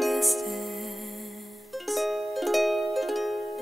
distance.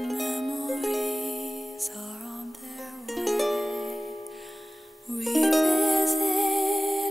Memories are on their way.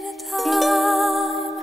A time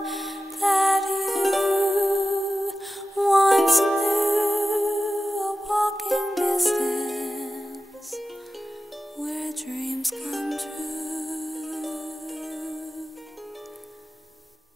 that you once knew. A walking distance where dreams come true.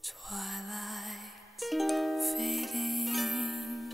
Twilight fading,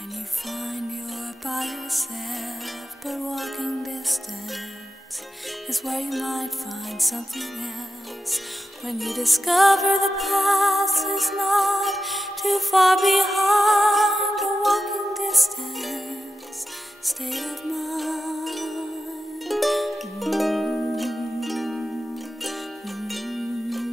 and you find you're by yourself, but walking distance is where you might find something else. When you discover the past is not too far behind,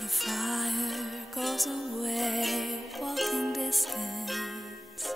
the fire goes away. Walking distance,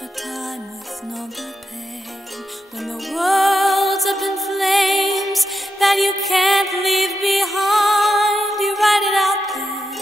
a time with no pain. When the world's up in flames that you can't leave behind, you write it out then,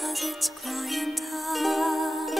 cause it's crying time.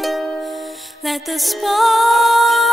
Let the sparks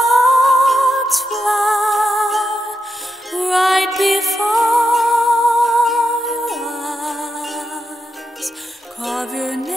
Carve your name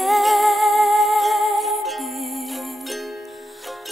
in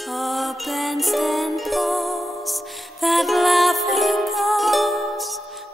a bandstand post that laughing goes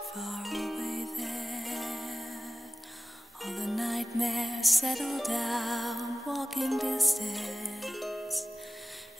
far away there. All the nightmares settle down, walking distance.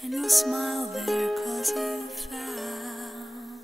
And you'll smile there cause you found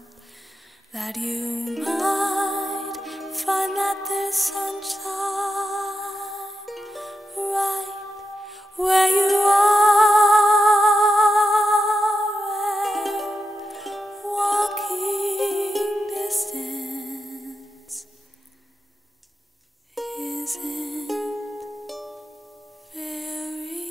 that you